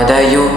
падаю,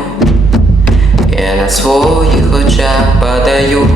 я на своїх очах падаю,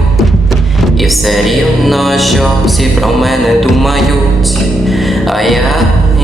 і все рівно, що всі про мене думають, а я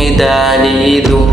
і далі йду,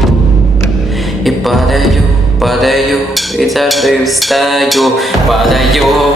і падаю, падаю, і завжди встаю, падаю,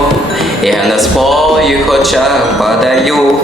я на своїх очах падаю,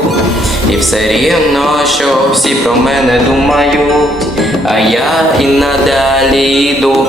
і все рівно, що всі про мене думають, а я і надалі йду,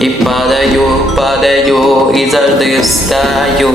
і падаю, падаю, і завжди встаю.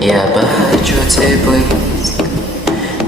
Я бачу цей блиск,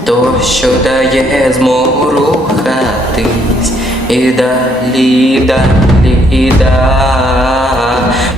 то, що дає змогу рухатись далі, і далі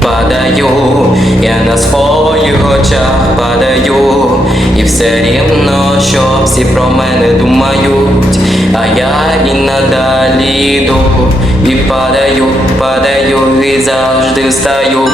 падаю, я на своїх очах падаю, і все рівно, що всі про мене думають, а я і надалі йду, і падаю, падаю, і завжди встаю.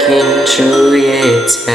Закінчується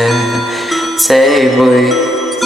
цей блиск,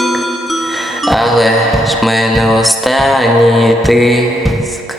але ж мене останній тиск,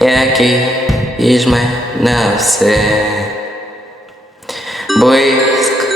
який візьме на все. Блиск,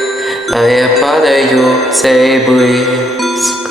а я падаю цей блиск.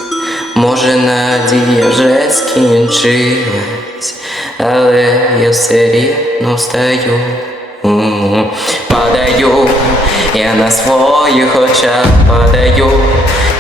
Може надія вже скінчилась, але я все рівно встаю. Падаю, я на своїх очах падаю,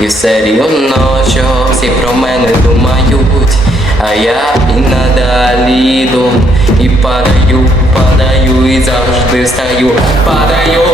і все рівно, що всі про мене думають, а я і надалі йду, і падаю, падаю, і завжди стаю, падаю,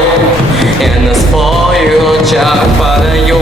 я на своїх очах падаю,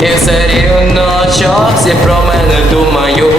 і все рівно, що всі про мене думають,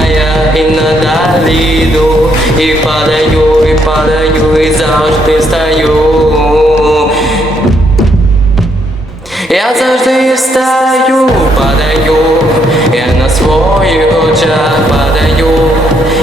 а я і надалі йду, і падаю, падаю, і завжди встаю. Я завжди встаю, падаю, я на своїх очах падаю,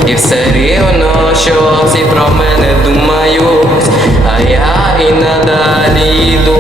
і все рівно, що всі про мене думають, а я і надалі йду,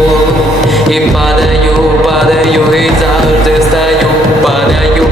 і падаю, падаю, і завжди встаю, падаю,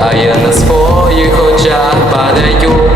а я на своїх очах падаю,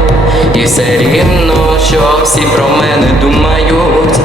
і все рівно, що всі про мене думають,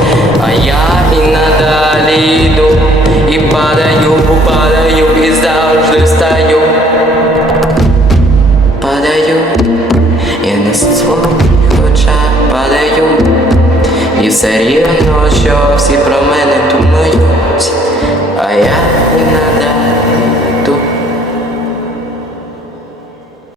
а я і надалі йду, і падаю, падаю, і завжди встаю. Падаю, я не своїх очах падаю, і все рівно,